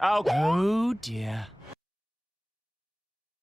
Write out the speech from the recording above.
Oh, Oh dear.